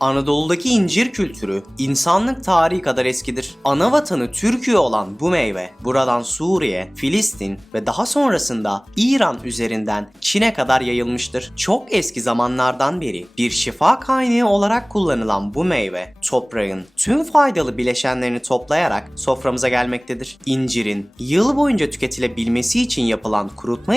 Anadolu'daki incir kültürü insanlık tarihi kadar eskidir. Ana vatanı Türkiye olan bu meyve buradan Suriye, Filistin ve daha sonrasında İran üzerinden Çin'e kadar yayılmıştır. Çok eski zamanlardan beri bir şifa kaynağı olarak kullanılan bu meyve toprağın tüm faydalı bileşenlerini toplayarak soframıza gelmektedir. İncirin yıl boyunca tüketilebilmesi için yapılan kurutma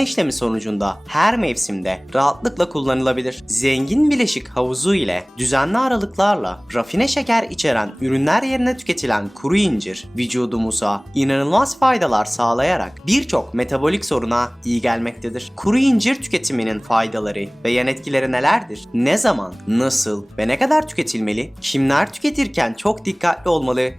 işlemi sonucunda her mevsimde rahatlıkla kullanılabilir. Zengin bileşik havuzu ile düzenli aralıklarla rafine şeker içeren ürünler yerine tüketilen kuru incir vücudumuza inanılmaz faydalar sağlayarak birçok metabolik soruna iyi gelmektedir. Kuru incir tüketiminin faydaları ve yan etkileri nelerdir? Ne zaman, nasıl ve ne kadar tüketilmeli? Kimler tüketirken çok dikkatli olmalı?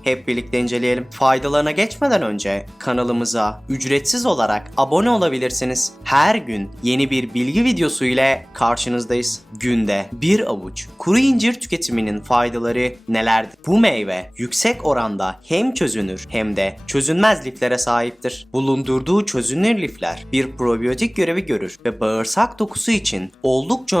Hep birlikte inceleyelim. Faydalarına geçmeden önce kanalımıza ücretsiz olarak abone olabilirsiniz. Her gün yeni bir bilgi videosu ile karşınızdayız. Günde bir avuç kuru incir tüketiminin faydaları nelerdir? Bu meyve yüksek oranda hem çözünür hem de çözünmez liflere sahiptir. Bulundurduğu çözünür lifler bir probiyotik görevi görür ve bağırsak dokusu için oldukça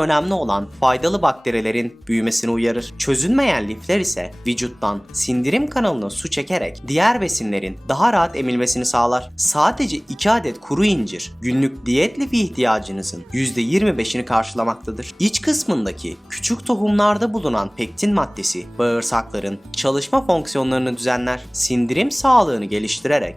önemli olan faydalı bakterilerin büyümesini uyarır. Çözünmeyen lifler ise vücuttan sindirim kanalına su çekerek diğer besinlerin daha rahat emilmesini sağlar. Sadece 2 adet kuru incir günlük diyet lifi ihtiyacınızın %25'ini karşılamaktadır. İç kısmındaki küçük tohumlarda bulunan pektin maddesi bağırsakların çalışma fonksiyonlarını düzenler, sindirim sağlığını geliştirerek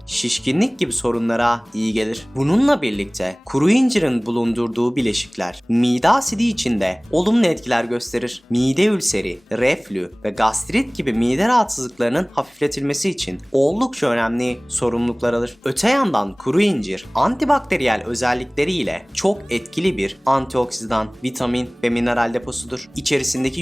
şişkinlik gibi sorunlara iyi gelir. Bununla birlikte kuru incirin bulundurduğu bileşikler mide asidi içinde olumlu etkiler gösterir. Mide ülseri, reflü ve gastrit gibi mide rahatsızlıklarının hafifletilmesi için oldukça önemli sorumluluklar alır. Öte yandan kuru incir antibakteriyel özellikleriyle çok etkili bir antioksidan, vitamin ve mineral deposudur. İçerisindeki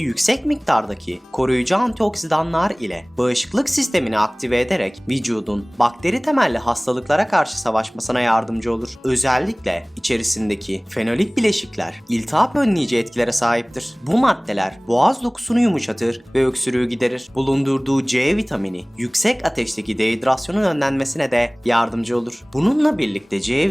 yüksek miktardaki koruyucu antioksidanlar ile bağışıklık sistemini aktive ederek vücudun bakteri temelli hastalıklara karşı savaşmasına yardımcı olur. Özellikle içerisindeki fenolik bileşikler iltihap önleyici etkilere sahiptir. Bu maddeler boğaz dokusunu yumuşatır ve öksürüğü giderir. Bulundurduğu C vitamini yüksek ateşteki dehidrasyonun önlenmesine de yardımcı olur. Bununla birlikte C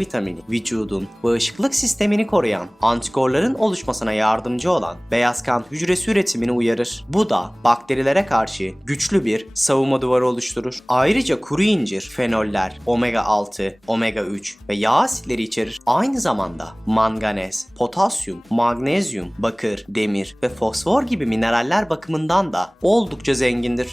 vitamini vücudun bağışıklık sistemini koruyan, antikorların oluşmasına yardımcı olan beyaz kan hücresi üretimini uyarır. Bu da bakterilere karşı güçlü bir savunma duvarı oluşturur. Ayrıca kuru incir, fenoller, omega 6, omega 3 ve yağ asitleri içerir. Aynı zamanda manganez, potasyum, magnezyum, bakır, demir ve fosfor gibi mineraller bakımından da oldukça zengindir.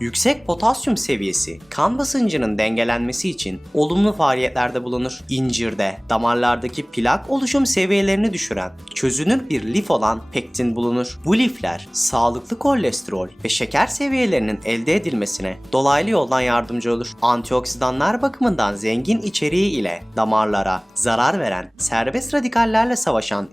Yüksek potasyum seviyesi kan basıncının dengelenmesi için olumlu faaliyetlerde bulunur. İncirde damarlardaki plak oluşum seviyelerini düşüren çözünür bir lif olan pektin bulunur. Bu lifler sağlıklı kolesterol ve şeker seviyelerinin elde edilmesine dolaylı yoldan yardımcı olur. Antioksidanlar bakımından zengin içeriği ile damarlara zarar veren serbest radikallerle savaşan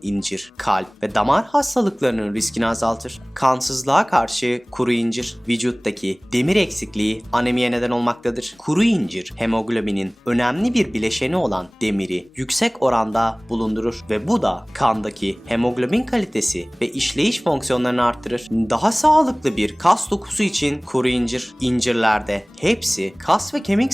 incir, kalp ve damar hastalıklarının riskini azaltır. Kansızlığa karşı kuru incir vücuttaki demir eksikliği anemiye neden olmaktadır. Kuru incir hemoglobinin önemli bir bileşeni olan demiri yüksek oranda bulundurur ve bu da kandaki hemoglobin kalitesi ve işleyiş fonksiyonlarını arttırır. Daha sağlıklı bir kas dokusu için kuru incir, incirlerde hepsi kas ve kemik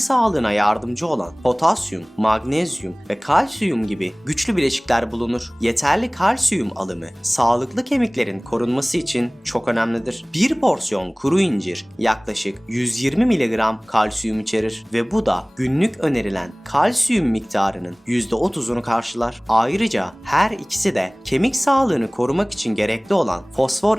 sağlığına yardımcı olan potasyum, magnezyum ve kalsiyum gibi güçlü bileşikler bulunur. Yeterli kalsiyum alımı sağlıklı kemiklerin korunması için çok önemlidir. Bir porsiyon kuru incir yaklaşık 120 mg kalsiyum içerir ve bu da günlük önerilen kalsiyum miktarının %30'unu karşılar. Ayrıca her ikisi de kemik sağlığını korumak için gerekli olan fosfor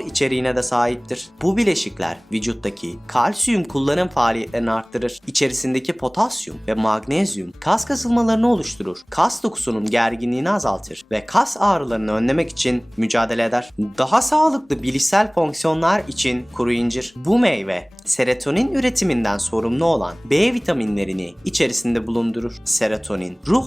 içeriğine de sahiptir. Bu bileşikler vücuttaki kalsiyum kullanım faaliyetlerini arttırır. İçerisindeki potasyum ve magnezyum kas kasılmalarını oluşturur. Kas dokusunun gerginliğini azaltır ve kas ağrılarını önlemek için mücadele eder. Daha sağlıklı bilişsel fonksiyonlar için kuru incir. Bu meyve serotonin üretiminden sorumlu olan B vitaminlerini içerisinde bulundurur. Serotonin ruh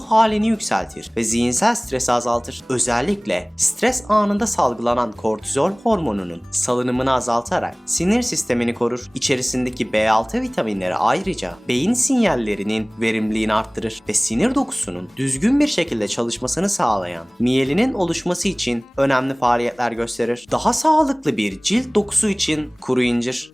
halini yükseltir ve zihinsel stresi azaltır. Özellikle stres anında salgılanan kortizol hormonunun salınımını azaltarak sinir sistemini korur. İçerisindeki B6 vitaminleri ayrıca beyin sinyallerinin verimliliğini arttırır ve sinir dokusunun düzgün bir şekilde çalışmasını sağlayan miyelinin oluşması için önemli faaliyetler gösterir. Daha sağlıklı bir cilt dokusu için kuru incir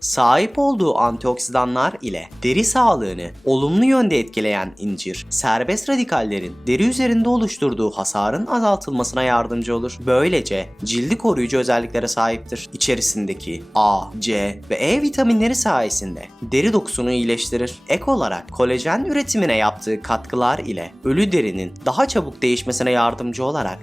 sahip olduğu olduğu antioksidanlar ile deri sağlığını olumlu yönde etkileyen incir, serbest radikallerin deri üzerinde oluşturduğu hasarın azaltılmasına yardımcı olur. Böylece cildi koruyucu özelliklere sahiptir. İçerisindeki A, C ve E vitaminleri sayesinde deri dokusunu iyileştirir. Ek olarak kolajen üretimine yaptığı katkılar ile ölü derinin daha çabuk değişmesine yardımcı olarak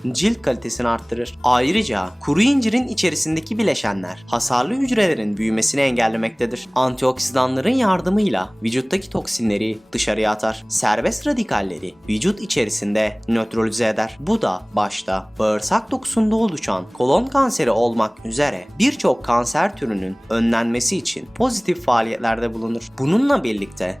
cilt kalitesini arttırır. Ayrıca kuru incirin içerisindeki bileşenler hasarlı hücrelerin büyümesini engellemektedir. Antioksidanların yardımıyla vücuttaki toksinleri dışarıya atar. Serbest radikalleri vücut içerisinde nötralize eder. Bu da başta bağırsak dokusunda oluşan kolon kanseri olmak üzere birçok kanser türünün önlenmesi için pozitif faaliyetlerde bulunur. Bununla birlikte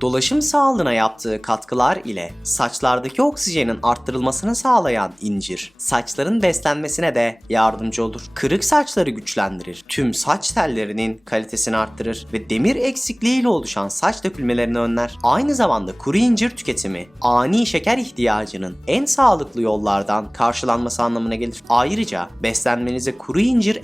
dolaşım sağlığına yaptığı katkılar ile saçlardaki oksijenin arttırılmasını sağlayan incir, saçların beslenmesine de yardımcı olur. Kırık saçları güçlendirir. Tüm saç tellerinin kalitesini arttırır ve demir eksikliğiyle oluşan saç dökülmelerini önler. Aynı zamanda kuru incir tüketimi ani şeker ihtiyacının en sağlıklı yollardan karşılanması anlamına gelir. Ayrıca beslenmenize kuru incir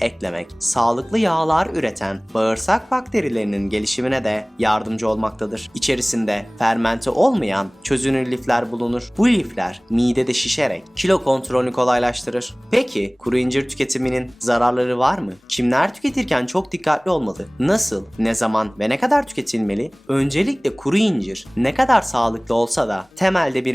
eklemek sağlıklı yağlar üreten bağırsak bakterilerinin gelişimine de yardımcı olmaktadır. İçerisinde fermente olmayan çözünür lifler bulunur. Bu lifler midede şişerek kilo kontrolünü kolaylaştırır. Peki kuru incir tüketiminin zararları var mı? Kimler tüketirken çok dikkatli olmalı? Nasıl, ne zaman ve ne kadar tüketilmeli? Öncelikle kuru incir ne kadar sağlıklı olsa da temelde bir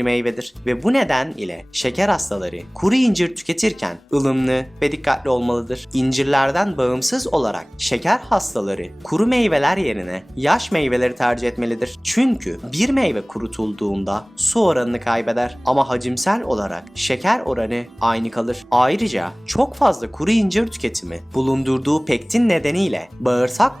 meyvedir ve bu neden ile şeker hastaları kuru incir tüketirken ılımlı ve dikkatli olmalıdır. İncirlerden bağımsız olarak şeker hastaları kuru meyveler yerine yaş meyveleri tercih etmelidir. Çünkü bir meyve kurutulduğunda su oranını kaybeder ama hacimsel olarak şeker oranı aynı kalır. Ayrıca çok fazla kuru incir tüketimi bulundurduğu pektin nedeniyle bağırsak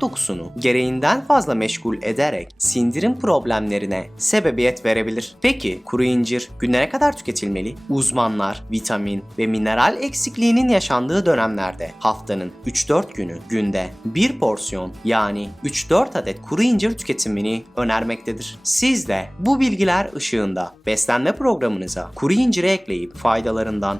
dokusunu gereğinden fazla meşgul ederek sindirim problemlerine sebebiyet verebilir. Peki kuru incir günlere kadar tüketilmeli? Uzmanlar vitamin ve mineral eksikliğinin yaşandığı dönemlerde haftanın 3-4 günü günde bir porsiyon yani 3-4 adet kuru incir tüketimini önermektedir. Siz de bu bilgiler ışığında beslenme programınıza kuru inciri ekleyip faydalarından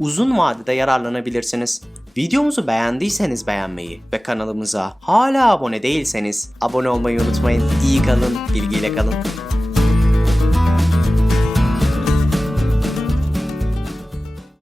uzun vadede yararlanabilirsiniz. Videomuzu beğendiyseniz beğenmeyi ve kanalımıza hala abone değilseniz abone olmayı unutmayın. İyi kalın, bilgiyle kalın.